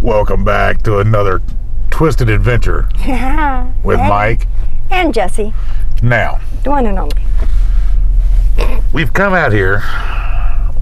Welcome back to another Twisted Adventure with and, Mike. and Jesse, Now, the one and only. we've come out here.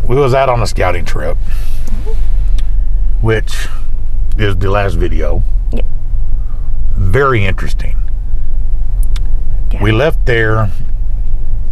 We was out on a scouting trip, which is the last video. Yep. Very interesting. Yeah. We left there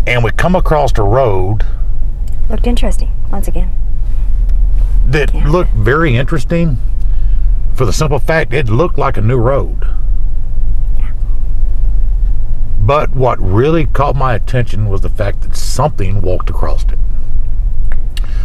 and we come across a road Looked interesting once again. that Yeah. looked very interesting for the simple fact it looked like a new road. But what really caught my attention was the fact that something walked across it.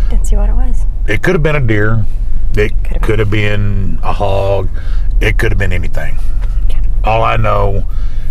Didn't see what it was. It could have been a deer, it Could have could have been a hog, it could have been anything. Yeah. All I know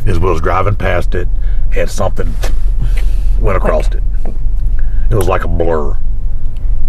is we was driving past it and something went across it. It was like a blur.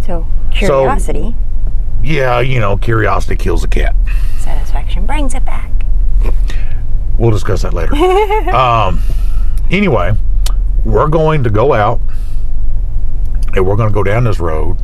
So curiosity, Yeah, you know, curiosity kills a cat. satisfaction brings it back. We'll discuss that later. um, anyway, we're going to go out and we're going to go down this road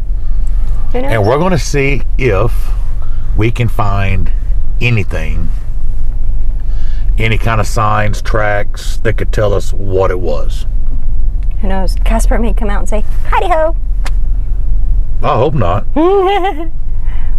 and we're going to see if we can find anything, any kind of signs, tracks that could tell us what it was. Who knows? Casper may come out and say, "Howdy ho." I hope not.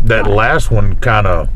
that last one kind of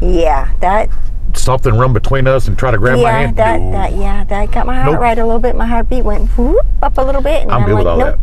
yeah, that. something run between us and try to grab my Yeah, hand. that. No. That. Yeah, that got my heart Nope. right a little bit. My heartbeat went whoop, up a little bit, and I'm I'm, good like, with all nope.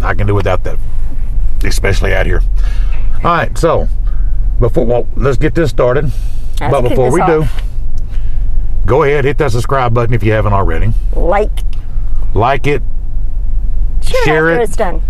that. I can do without that, especially out here. All right, so before well, let's get this started. Let's but before this we do, go ahead hit that subscribe button if you haven't already. like, Like it, share, Share after it. it's done.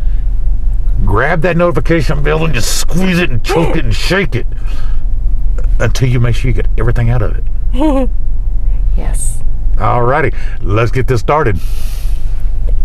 Grab that notification bell and just squeeze it and choke it and shake it until you make sure you get everything out of it. Yes. All righty, let's get this started.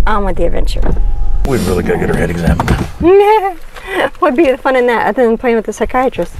On with the adventure. We really gotta get her head examined. What'd be the fun in that other than playing with the psychiatrist?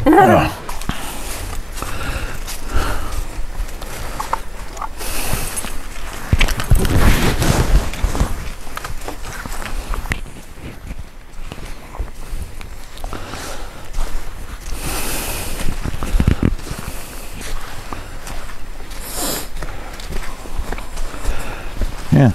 Yeah.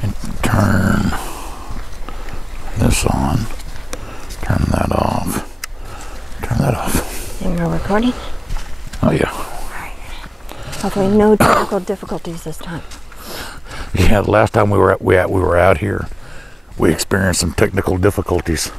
And turn this on. Turn that off. Turn that off. and we're recording. Oh yeah. Hopefully, no technical difficulties this time. Yeah. The last time we were at, we at, we were out here, we experienced some technical difficulties.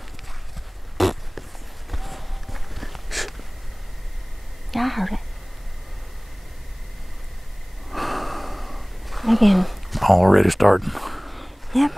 Yeah, I heard it. Again. Already starting. Yep.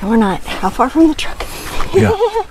And we're not. How far from the truck? Yeah.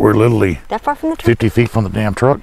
we're literally That far from the truck? 50 feet from the damn truck.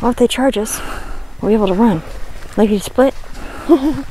Well, if they charge us, we'll be able to run. Like you split.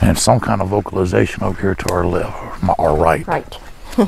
And some kind of vocalization over here to our left, our right. Right.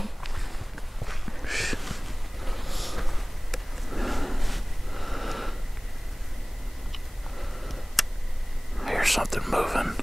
I hear something moving.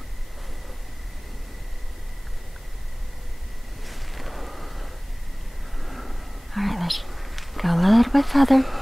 All right, let's go a little bit further.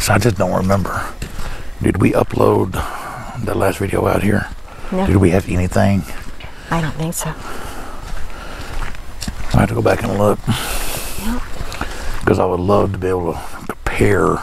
So I just don't remember. Did we upload that last video out here? No, Did we have anything? I don't think so. I have to go back and look Yep. because I would love to be able to compare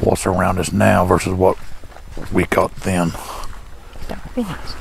what's around us now versus what we caught then. That would be nice.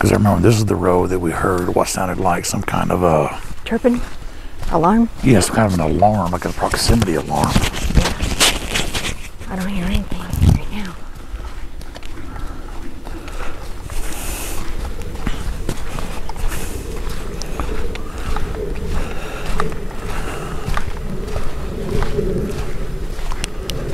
Because I remember this is the road that we heard what sounded like some kind of a Chirping? Alarm? yeah, some kind of an alarm, like a proximity alarm. I don't hear anything right now.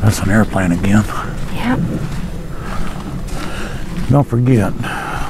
That's an airplane again. Don't forget,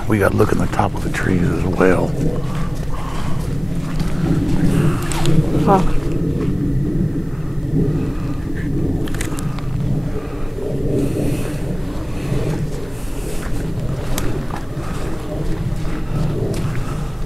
we got to look in the top of the trees as well. Well,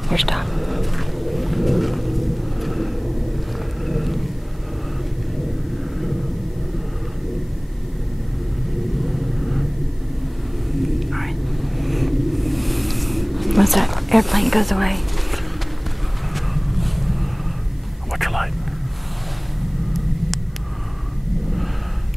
Here, stop. All right. Once that airplane goes away, What's your light?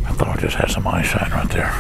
I thought I just had some eyesight right there.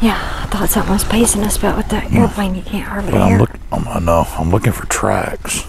yeah, I thought something was pacing us, but with the airplane, you can't hardly But. I'm look. I'm, I know. I'm looking for tracks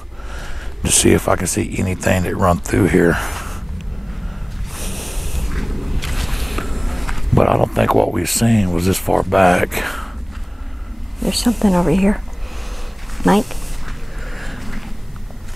to see if I can see anything that run through here. But I don't think what we've seen was this far back. There's something over here. Mike?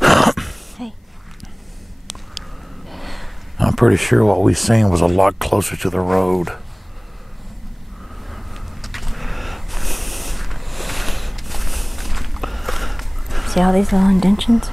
hey, I'm pretty sure what we seen was a lot closer to the road. see all these little indentions?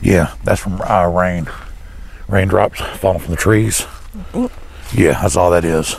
Yeah, that's from uh, rain. Raindrops falling from the trees. I think. Yeah, that's all that is.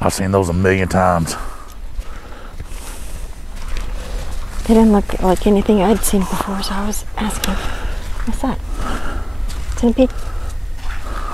I've seen those a million times. They didn't look like anything I'd seen before, so I was asking. What's that? Centipede?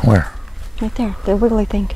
Where? Right there, the wiggly thing.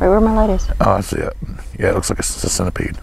Right where my light is. Oh, I see it. Yeah, it looks like it's a centipede.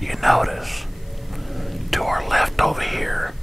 You notice to our left over here,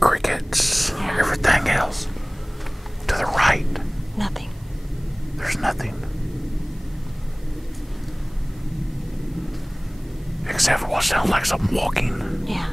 crickets, Yeah. everything else. To the right, Nothing. there's nothing. Except for what sounds like something walking. Yeah.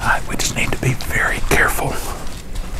Uh, we just need to be very careful.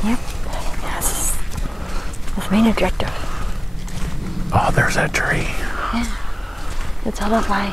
Yep. Yes. That's main objective. Oh, there's that tree. Yeah. It's held up by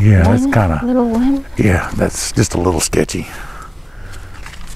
Yeah, that's kind of. little limb. Yeah, that's just a little sketchy.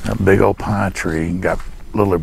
A big old pine tree got little.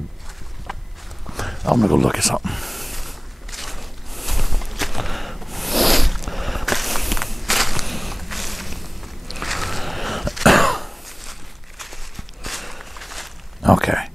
I'm gonna go look at something. Okay.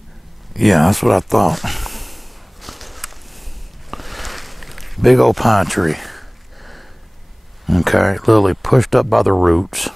Yeah, that's what I thought. Big old pine tree. Okay, literally pushed up by the roots.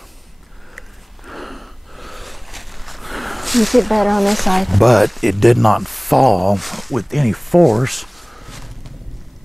You it better on this side. but it did not fall with any force.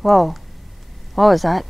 Whoa. What was that?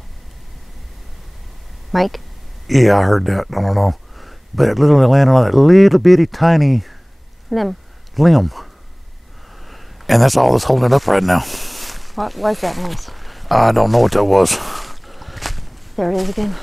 Mike? Yeah, I heard that. I don't know. But it literally landed on that little bitty tiny Limb. limb. And that's all that's holding it up right now. What was that noise? I don't know what that was. There it is again.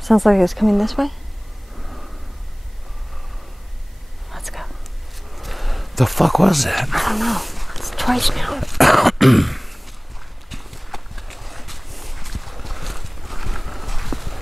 Sounds like it's coming this way. Let's go. The fuck was that? I don't know. It's twice now.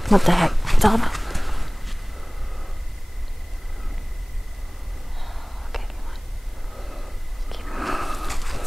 what the heck? It's all about. Okay, come on. Keep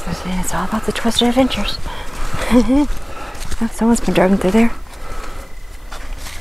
I was saying it's all about the twisted adventures. Someone's been driving through there.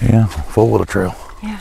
Yeah, full wheel trail. Yeah.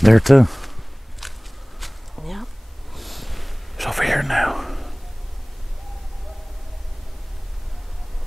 There too. Yep. It's over here now.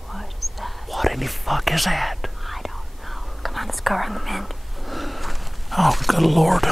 What is that? What in the fuck is that? I don't know. Come on, let's go around the bend. Oh, good lord.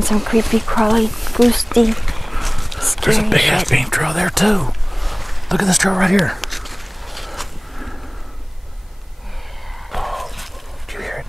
Find some creepy, crawly, ghosty, There's a big ass game trail there too. Look at this trail right here. Do you hear it?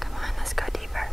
Come on, let's go deeper.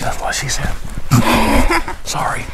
That's what she said. Sorry.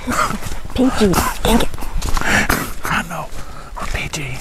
Pinky, dang it. I know. We're PG.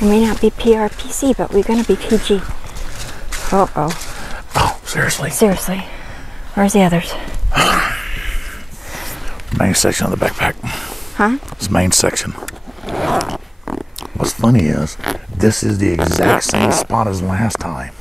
We may not be PRPC, but we're gonna be PG. Oh oh. Oh, seriously? Seriously. Where's the others? Main section of the backpack. Huh? It's main section. What's funny is, this is the exact same spot as last time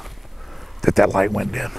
that that light went dead.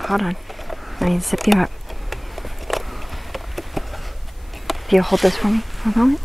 Hold on. I need to zip you up. Do you hold this for me for a moment.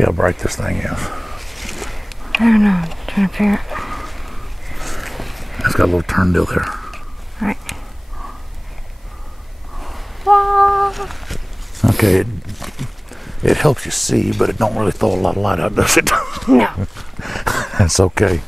See how bright this thing is. I don't know. I'm trying to figure out. It's got a little turn deal there. Alright. Okay, it, it helps you see, but it don't really throw a lot of light out, does it? No. That's okay.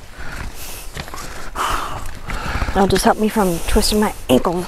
That'll just help me from twisting my ankle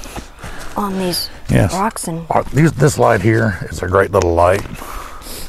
on these Yes. rocks and Uh, these- This light here is a great little light.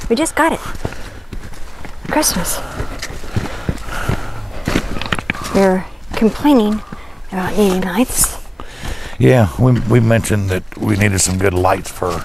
we just got it. Christmas. You're complaining about needing lights. Yeah, we, we mentioned that we needed some good lights for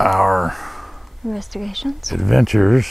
our Investigations. adventures.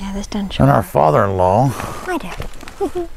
Yeah, this doesn't. And our father-in-law My dad.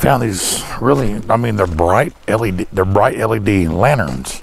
found these really, I mean, they're bright LED, they're bright LED lanterns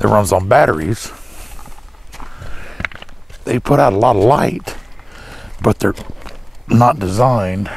that runs on batteries. They put out a lot of light, but they're not designed.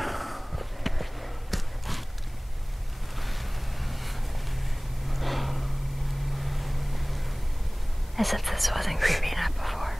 As if this wasn't creepy enough before.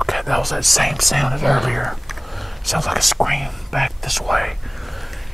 Okay, that was that same sound as earlier. Sounds like a scream back this way.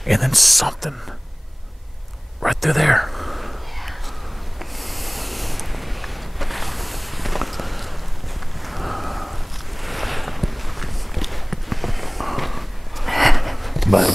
And then something right through there.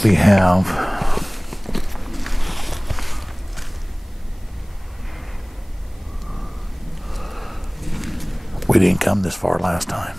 We have we didn't come this far last time.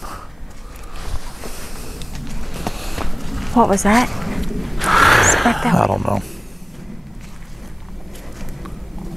What was that I don't know.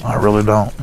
I really don't.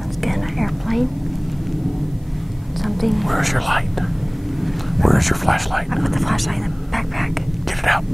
Let's get in an airplane. Something. Where's your light? Where's your flashlight? I put the flashlight in the backpack. Get it out.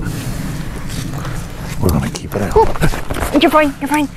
We're gonna keep it out. You're fine. You're fine.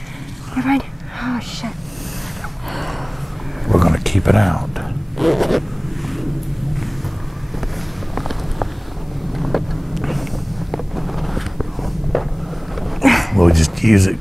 You're fine. Oh shit. We're gonna keep it out. We'll just use it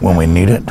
when we need it.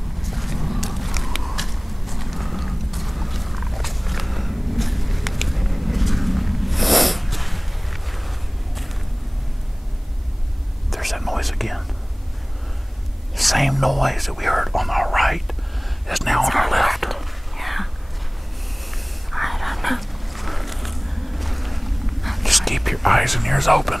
eyes and ears open.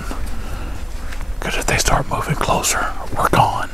Because if they start moving closer, we're gone.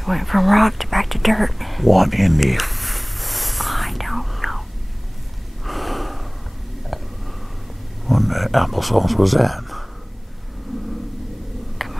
It went from rock to back to dirt. One in the... I don't know. What the applesauce was that? Come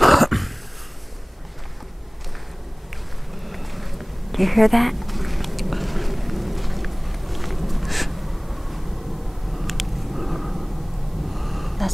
on. Do you hear that?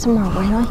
Some more wailing.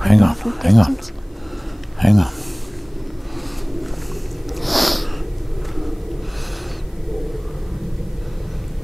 Hang on, hang on. Hang on.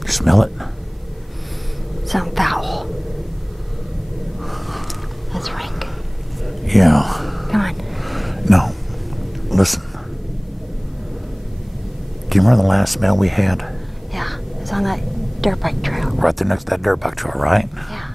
You smell it? Sound foul. That's rank. Yeah. Come on. No. Listen. Do you remember the last smell we had? Yeah, it's on that dirt bike trail. Right there next to that dirt bike trail, right? Yeah.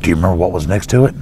Do you remember what was next to it?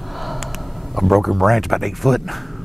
A broken branch about eight foot.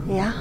Yeah.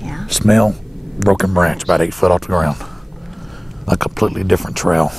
Yeah. Smell, broken branch about eight foot off the ground. A completely different trail.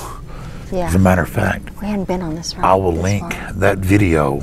Yeah. As a matter of fact, We hadn't been on this road. I will link far. that video.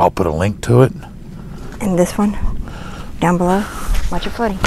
I'll put a link to it. And this one down below. Watch your footing.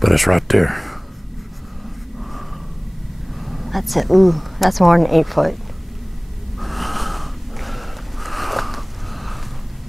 But it's right there. That's it. Ooh, that's more than eight foot.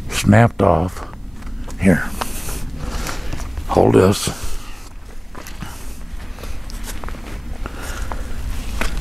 Snapped off. Here. Hold this.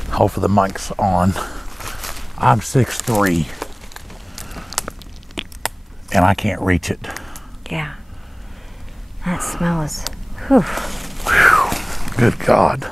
Hopefully the mic's on. I'm 6'3". And I can't reach it. Yeah. That smell is. Whew. Good God.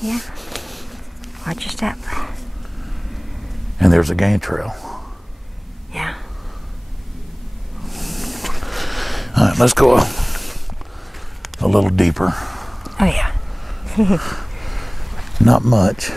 Yeah. Watch your step. And there's a game trail. Yeah. All right, let's go a, a little deeper. Oh yeah. Not much,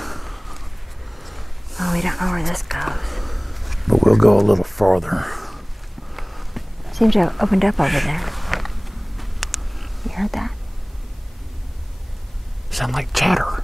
Oh, we don't know where this goes. but we'll go a little farther. Seems to have opened up over there. You heard that? Sound like chatter.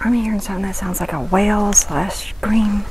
I'm hearing something that sounds like a whale slash scream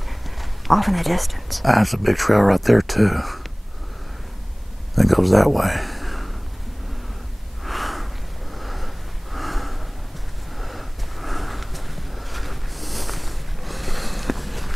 off in the distance. Ah, that's a big trail right there too. That goes that way.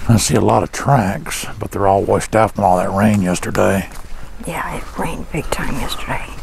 I see a lot of tracks, but they're all washed out from all that rain yesterday. Yeah, it rained big time yesterday.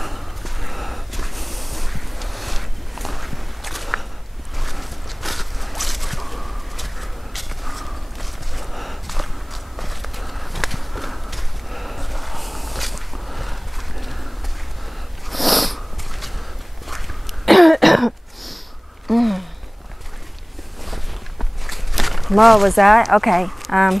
What was that? Okay. Um.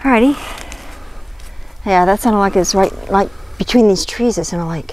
Alrighty. Yeah, that sounded like it's right, like between these trees. It sounded like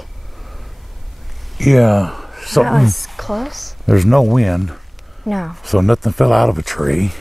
Yeah, that something. was close. There's no wind, No, so nothing fell out of a tree.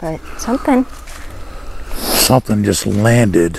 but something. Something just landed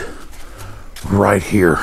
right here.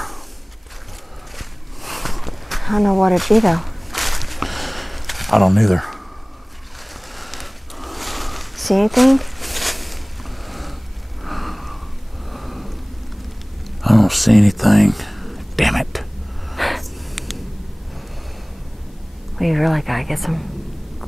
I don't know what it'd be though. I don't either. See anything? I don't see anything. Damn it. We really gotta get some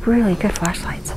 really good flashlights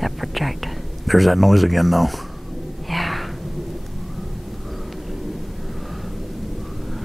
that project. There's that noise again, though. Yeah.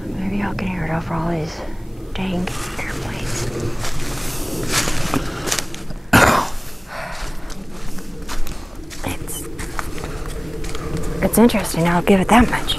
Maybe y'all can hear it over all these dang airplanes. It's it's interesting. I'll give it that much.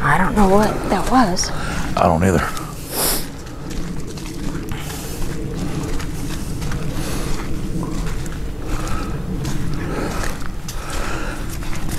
I don't know what that was. I don't either.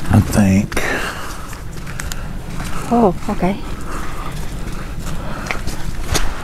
I think. Oh, okay.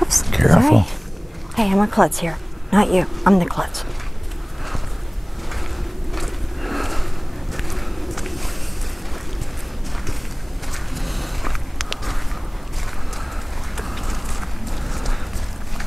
Oops. Careful. Sorry. Hey, I'm a klutz here. Not you. I'm the klutz.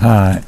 All right.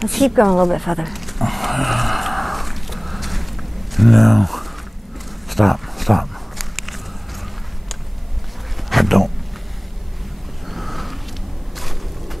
Let's keep going a little bit further. No. Stop. Stop. I don't.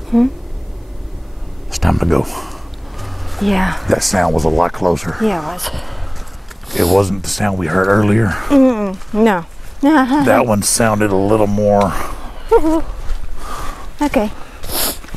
Hmm? It's time to go. Yeah. That sound was a lot closer. Yeah, it was. It wasn't the sound we heard earlier. No. That one sounded a little more. okay.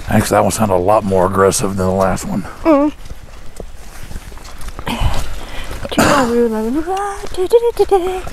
Actually, that one sounded a lot more aggressive than the last one.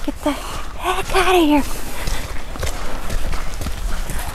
Get the heck out of here.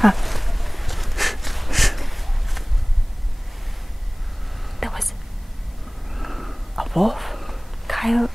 Huh. That was a wolf? Coyote?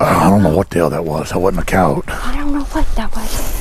Uh, I don't know what the hell that was. That wasn't a coyote. I don't know what that was.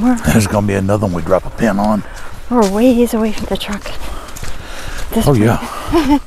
And we're, There's gonna be another one we drop a pin on. we're ways away from the truck. This Oh yeah.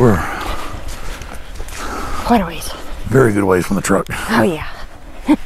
We're Quite a ways. very good ways from the truck. Oh yeah.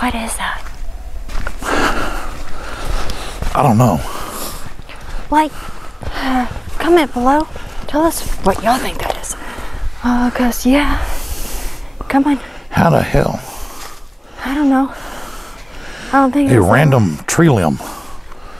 what is that? I don't know. Like, uh, comment below. Tell us what y'all think that is. Oh, cause yeah. Come on. How the hell? I don't know. I don't think A random tree limb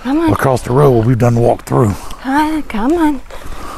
Come on. across the road we've done walked through. Uh, come on.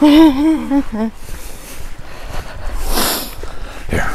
Here.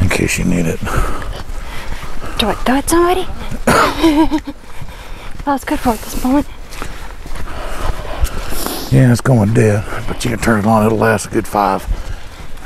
In case you need it. Do I Do it, somebody. that was good for at this moment. Yeah, it's going dead, but you can turn it on. It'll last a good five,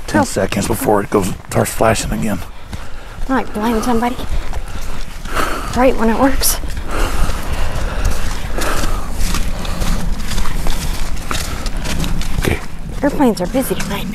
ten Oh. seconds before it goes starts flashing again. I like blame somebody. Right when it works. Okay. Airplanes are busy tonight.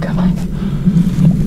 Come on.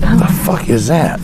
What the fuck is that?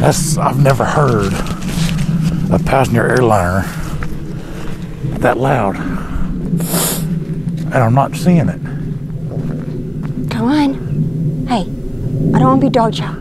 That's I've never heard a passenger airliner that loud. And I'm not seeing it. Come on. Hey, I don't want to be dog chow.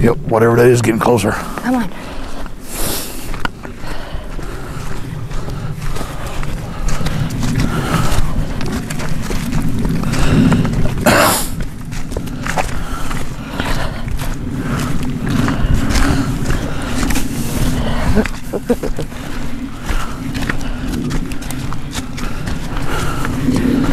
Yep, whatever that is getting closer. Come on.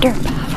Dirt path.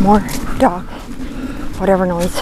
More dog. Whatever noise.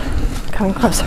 Oh, Closer.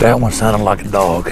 That one sounded like a dog.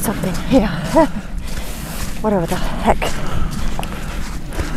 Something. Yeah. Whatever the heck.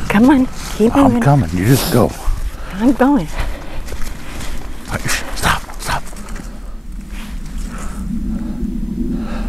Come on. Keep I'm moving. coming. You just go. I'm going. Stop, stop.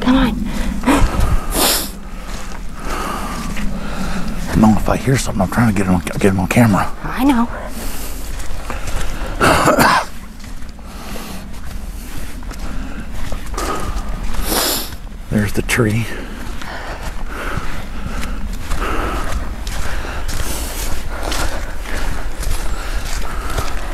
Come on. No, if I hear something, I'm trying to get it on, get it on camera. I know. There's the tree.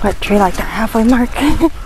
What tree like that halfway mark?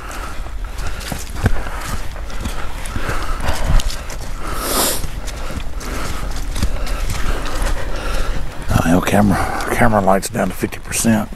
Uh, camera, camera light's down to 50%.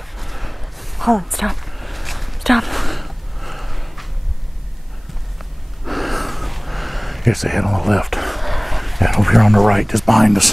Hold on. Stop. Stop. Here's the head on the left. And over here on the right, just behind us.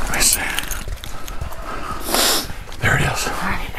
Let me see. There it is. Right.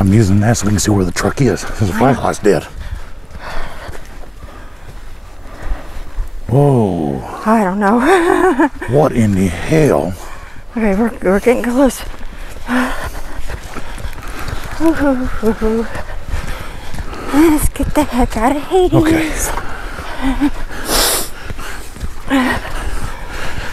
I'm using that so we can see where the truck is. The flashlight's dead. Whoa. I don't know. What in the hell? Okay, we're, we're getting close. Let's get the heck out of Hades. Okay.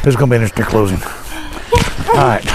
This is gonna be an interesting closing. All right.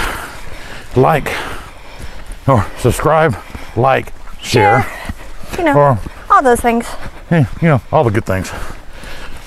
Like or subscribe, like, share, You know, or all those things. Yeah, you know, all the good things.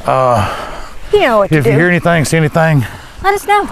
Uh, you know what to If do. you hear anything, see anything, Let us know.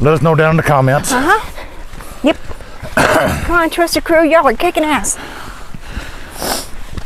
Let us know down in the comments. Uh huh. Yep. Come on, Twisted Crew. Y'all are kicking ass.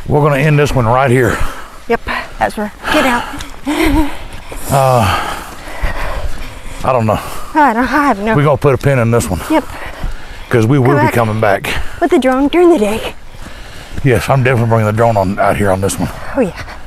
We're gonna end this one right here. Yep. That's where. Get out. I don't know. I don't I have no. We're gonna put a pin in this one Yep. because we will be coming back. With the drone during the day. Yes, I'm definitely bringing the drone on out here on this one. Oh, yeah.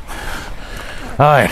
All right.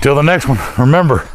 Till the next one, remember,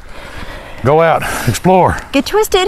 go out, explore, Get twisted.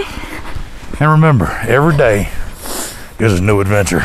and remember, every day is a new adventure.